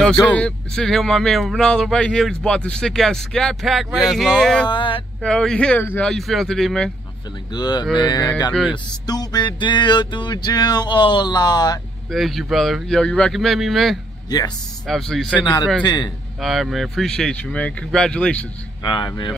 Let's Yo, go. Sitting, sitting here with my man Ronaldo right here. We just bought the sick ass scat pack right yes, here. Lord. Hell yeah. How you feeling today, man? I'm feeling good, Good, man. man, Got me a stupid deal through Jim. Oh, Lord. Thank you, brother. Yo, you recommend me, man? Yes. Absolutely. 10 Send your out of friends. 10. All right, man. Appreciate you, man. Congratulations. All right, man.